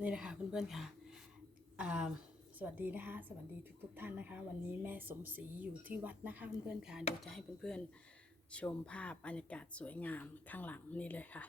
นี่นะคะเพื่อนๆค่ะสวัสดีนะคะ สวัสดีทุกๆท่านนะคะ วันนี้แม่สมศรีอยู่ที่วัดนะคะเพื่อนๆค่ะเดี๋ยวจะให้เพื่อนๆชมภาพบรรยากาศสวยงามข้างหลังนี่เลยค่ะ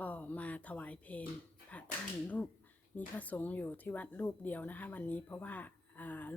ก็มาถวายเพลพระท่านรูปมีพระสงฆ์อยู่ที่วัดรูปเดียวนะคะ วันนี้เพราะว่า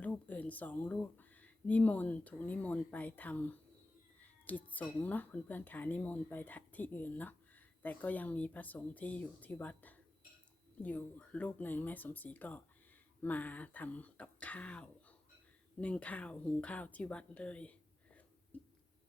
รูปอื่นสองรูปนิมนต์ถูกนิมนต์ไปทำกิจสงฆ์เนาะเพื่อนๆค่ะนิมนต์ไปที่อื่นเนาะแต่ก็ยังมีพระสงฆ์ที่อยู่ที่วัด อยู่รูปหนึ่งแม่สมศรีก็มาทำกับข้าวนึ่งข้าวหุงข้าวที่วัดเลย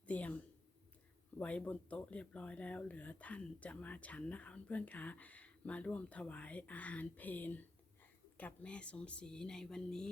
เตรียมไว้บนโต๊ะเรียบร้อยแล้ว เหลือท่านจะมาฉันนะคะเพื่อนๆคะมาร่วมถวายอาหารเพนกับแม่สมศรีในวันนี้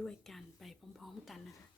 ด้วยกันไปพร้อมๆกันนะคะ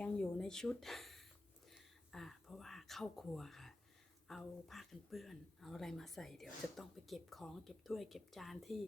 ยังอยู่ในชุด อ่า เพราะว่าเข้าครัวค่ะ เอาผ้ากันเปื้อน เอาอะไรมาใส่ เดี๋ยวจะต้องไปเก็บของเก็บถ้วยเก็บจานที่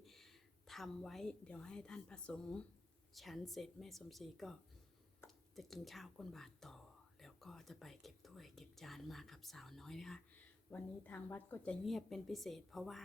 ทำไว้ เดี๋ยวให้ท่านพระสงฆ์ฉันเสร็จแม่สมศรีก็จะกินข้าวก้นบาทต่อ แล้วก็จะไปเก็บถ้วย เก็บจานมากับสาวน้อยนะคะ วันนี้ทางวัดก็จะเงียบเป็นพิเศษ เพราะว่า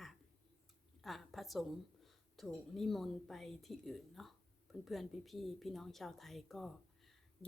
พระสงฆ์ถูกนิมนต์ไปที่อื่นเนาะเพื่อนๆพี่ๆพี่น้องชาวไทยก็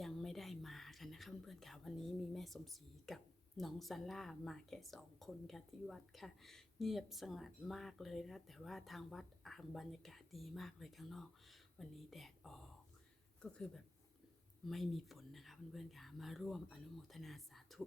ยังไม่ได้มากันนะคะเพื่อนๆค่ะวันนี้มีแม่สมศรีกับ น้องซันล่ามาแค่สองคนค่ะที่วัดค่ะ เงียบสงัดมากเลยนะ แต่ว่าทางวัดอาบรรยากาศดีมากเลยข้างนอก วันนี้แดดออก ก็คือแบบไม่มีฝนนะคะเพื่อนๆค่ะมาร่วมอนุโมทนาสาธุ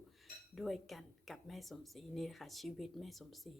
ด้วยกันกับแม่สมศรีนี่ค่ะ ชีวิตแม่สมศรี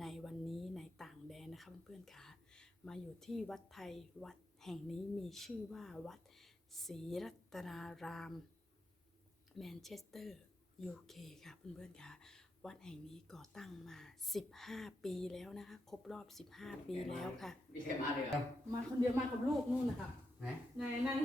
ในวันนี้ในต่างแดนนะคะเพื่อนๆค่ะมาอยู่ที่วัดไทยวัดแห่งนี้มีชื่อว่าวัดศรีรัตนารามแมนเชสเตอร์ UK ค่ะเพื่อนๆค่ะวัดแห่งนี้ก่อตั้งมา 15 ปีแล้วนะคะ ครบรอบ 15 ปีแล้วค่ะ มีใครมาเลยเหรอ มาคนเดียวมากับลูกนู่นนะคะไหน นายนั่ง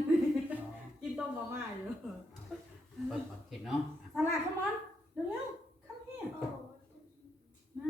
อ๋อกินต้มมาม่าอยู่เปิดหมดคิดเนาะสลัดขมอนเร็วๆเข้าเฮียมา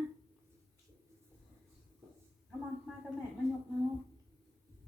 ขมอนมากับแม่มายกมือ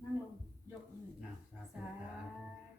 นั่งลงยกมือ นะสาธุ สา สา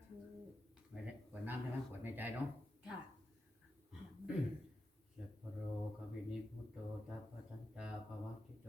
ธุ ธุ ไม่ได้ขวดน้ำใช่ไหมขวดในใจเนาะ ค่ะ สัพพโรกวินิพุตโตตัพพะทันตาภวัติโต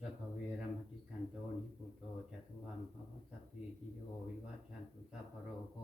สัพพเวรมติกันโตนิพุตโตจัตุวังภวสัพพิติโยวิวัชชันตุสัพพโรโค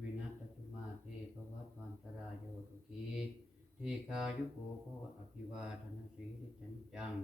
วินัสตุมาเตภวัตวันตรายโยตุกี ทีคายุโกโคอภิวาทนาสีริจันจัง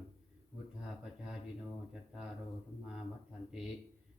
พุทธาปชาดิโนจัตตารโอธรรมาวัฏันติ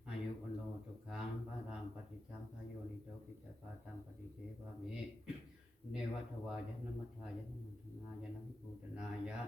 อายุวโนทุกขังบารังปฏิสังขโยนิโตปิจปาตังปฏิเทวามิเนวัตวายนมัทธายนะมัทนายนะวิปูตนายะ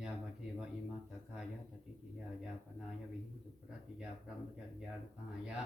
ยาปเทวอิมาสกายะตติติยายาปนายวิหิสุปรติยาพระมุจยาลุกหายะ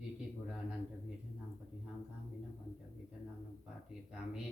อิติปุรานันจะเวทนังปฏิหังคังวินาพันจะเวทนังนุปาติสามิ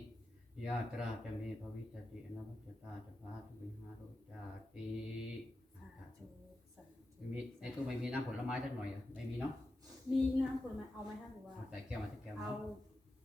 ยาตราจะเมภวิสติอนัวัจตาจะพาตุวิหารุจาติสาธุสาธุมีในตู้ไม่มีน้ำผลไม้สักหน่อยเหรอไม่มีเนาะมีน้ำผลไม้เอาไหมคะหรือว่าเอาใส่แก้วมาสักแก้วเอา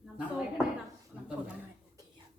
เนาะน้ำส้มน้ำอะไรก็ได้น้ำน้ำน้ำส้ผมลไม้โอเคครับ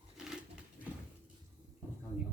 ข้าวเหนียว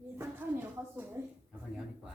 มีทั้งข้าวเหนียวข้าวสวยเอาข้าวเหนียวดีกว่า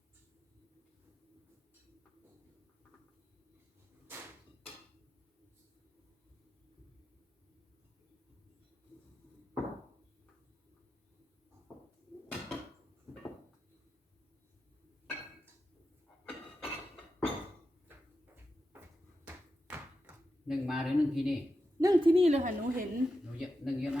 นึ่งมาหรือนึ่งที่นี่นึ่งที่นี่เลยค่ะหนูเห็นหนูเยอะนึ่งเยอะไหม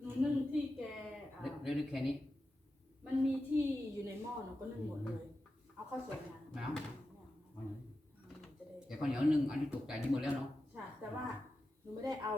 หนูนึ่งที่แกอ่าหรือหรือหรือแค่นี้มันมีที่อยู่ในหม้อหนูก็นึ่งหมดเลย เอาข้าวสวยมาไม่เอาไม่เอาเอาหน่อยหนูจะได้เดี๋ยวข้าวเหนียวนึ่งอันที่ตกใจนี่หมดแล้วเนาะใช่แต่ว่าหนูไม่ได้เอา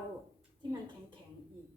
ที่มันแข็งแข็งๆอีก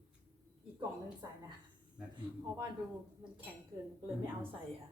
อีกกล่องนึงใส่นะแบบนี้เพราะว่าดูมันแข็งเกินก็เลยไม่เอาใส่ค่ะ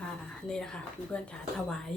อ่านี่แหละค่ะเพื่อนๆค่ะถวาย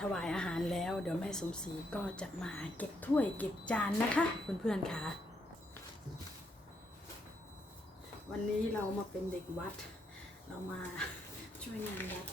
ถวายอาหารแล้ว เดี๋ยวแม่สมศรีก็จะมาเก็บถ้วยเก็บจานนะคะ เพื่อนๆค่ะ วันนี้เรามาเป็นเด็กวัด เรามาช่วยงานวัด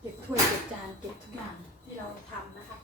เก็บถ้วยเก็บจานเก็บทุกอย่างที่เราทำนะคะ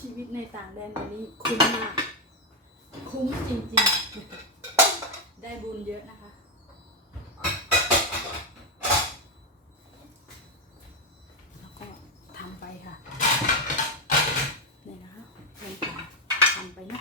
ชีวิตในต่างแดนวันนี้คุ้มมาก คุ้มจริงๆ ได้บุญเยอะนะคะ แล้วก็ทำไปค่ะ นี่นะคะเพื่อนค่ะทำไปนะ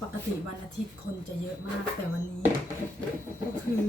ป กติวันอาทิตย์คนจะเยอะมาก แต่วันนี้ก็คือ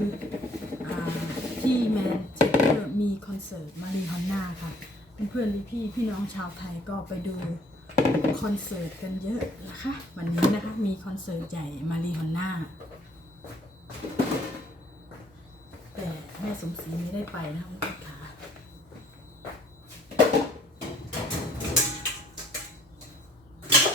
อที่แมนเชสเตอร์มีคอนเสิร์ตมารีฮอนนาค่ะ เพื่อนๆพี่พี่น้องชาวไทยก็ไปดูคอนเสิร์ตกันเยอะนะคะ วันนี้นะคะมีคอนเสิร์ตใหญ่มารีฮอนนาแต่แม่สมศรีไม่ได้ไปนะคะคุณผู้ช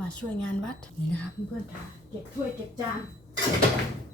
มค่ะก็มาช่วยงานวัดนี่นะคะเพื่อนๆค่ะเก็บถ้วยเก็บจาน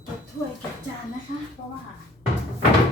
เก็บถ้วยเก็บจานนะคะ เพราะว่า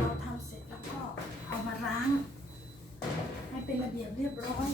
เราทำเสร็จแล้วก็เอามาล้าง ให้เป็นระเบียบเรียบร้อย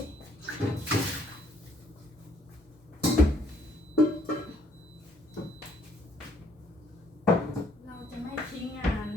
เราจะไม่ทิ้งงาน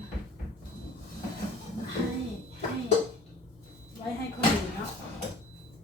ให้ให้ไว้ให้คนอื่นเนาะ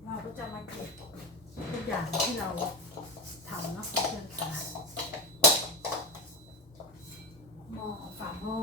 เราก็จะมาเก็บทุกอย่างที่เราทำเนาะเพื่อนๆค่ะหม้อฝาหม้อ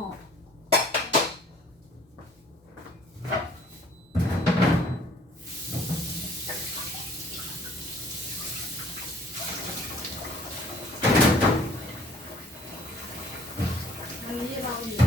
อันนี้เราอยู่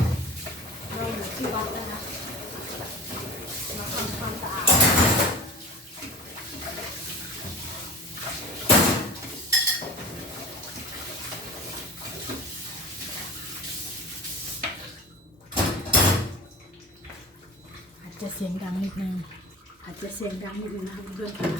เราอยู่ที่วัดแล้วนะเราทำความสะอาด อาจจะ เสียงดังนิดนึงอาจจะเสียงดังนิดนึงนะคะเพื่อนๆค่ะ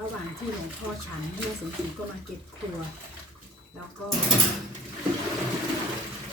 ระหว่างที่หลวงพ่อฉันแม่สมศรีก็มาเก็บครัว แล้วก็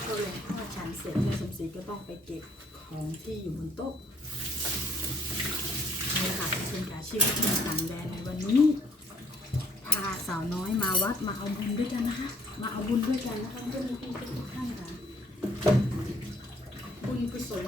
พอหลวงพ่อฉันเสร็จแม่สมศรีก็ต้องไปเก็บของที่อยู่บนโต๊ะนี่ค่ะเป็นกาชีวิตต่างแดนในวันนี้พาสาวน้อยมาวัดมาเอาบุญด้วยกันนะคะ มาเอาบุญด้วยกันนะคะเพื่อนๆทุกท่านค่ะบุญกุศล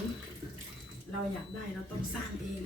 เราอยากได้เราต้องสร้างเอง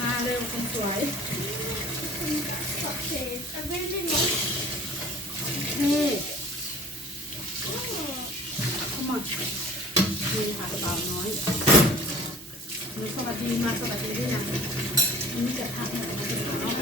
มาเร็วคนสวย Okay, I'm going to make เฮ้ขมอนนี่ค่ะสาวน้อยหนูสวัสดีมาสวัสดีด้วยยังอันนี้จะทักหน่อยมาเป็นสาวน้อย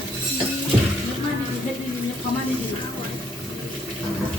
เยอะมากดีๆเฮ็ดดีๆเนี่ยเขามาดีๆไปแล้วนะคะ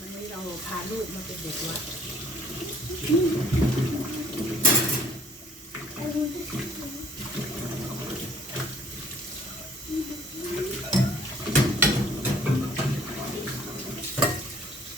วันนี้เราพา ลูกมาเป็นเด็กวัด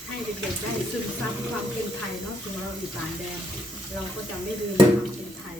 ให้เด็กๆได้ซึมซับความเป็นไทยเนาะถึงเราอยู่ต่างแดนเราก็จะไม่ลืมความเป็นไทย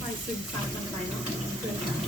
ค่อยซึมซับมันไปเนาะเพื่อนกัน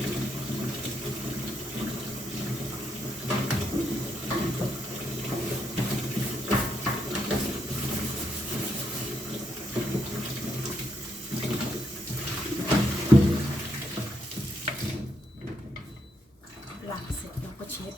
หลังเสร็จเราก็เช็ด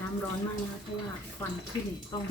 น้ำร้อน มากนะเพราะว่าควันขึ้นต้อง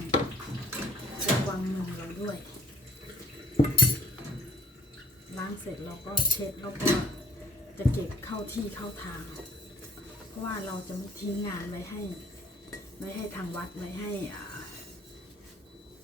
ระวังมือเราด้วย ล้างเสร็จเราก็เช็ดแล้วก็จะเก็บเข้าที่เข้าทาง เพราะว่าเราจะไม่ทิ้งงานไว้ให้ไว้ให้ทางวัดไว้ให้อา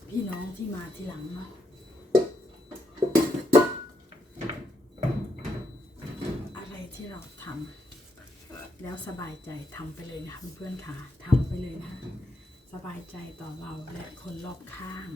พี่น้องที่มาทีหลังเนาะอะไรที่เราทำ แล้วสบายใจทำไปเลยนะคะเพื่อนๆค่ะทำไปเลยนะคะสบายใจต่อเราและคนรอบข้าง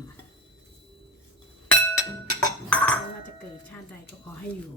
ไม่ว่าจะเกิดชาติใดก็ขอให้อยู่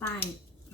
ใต้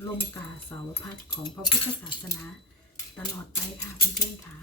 ลมกาเสาวพัดของพระพุทธศาสนา ตลอดไปค่ะเพื่อนๆค่ะ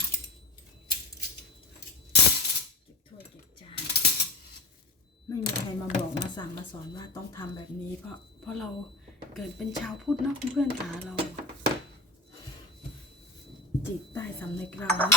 เก็บถ้วยเก็บจานไม่มีใครมาบอกมาสั่งมาสอนว่าต้องทำแบบนี้ เพราะเพราะเราเกิดเป็นชาวพุทธเนาะเพื่อนๆขาเรา จิตใต้สำนึกเรานะ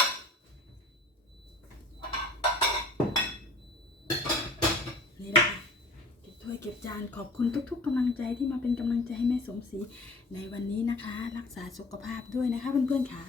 นี่นะคะเก็บถ้วยเก็บจานขอบคุณทุก ๆกำลังใจที่มาเป็นกำลังใจให้แม่สมศรีในวันนี้นะคะ รักษาสุขภาพด้วยนะคะเพื่อนๆค่ะ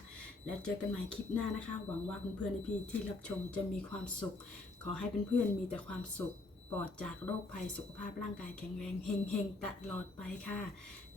แล้วเจอกันใหม่คลิปหน้านะคะ หวังว่าเพื่อนๆในพี่ที่รับชมจะมีความสุข ขอให้เพื่อนๆมีแต่ความสุขปลอดจากโรคภัยสุขภาพร่างกายแข็งแรงเฮงๆตลอดไปค่ะ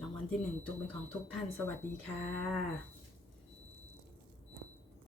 รางวัลที่หนึ่งจงเป็นของทุกท่านสวัสดีค่ะ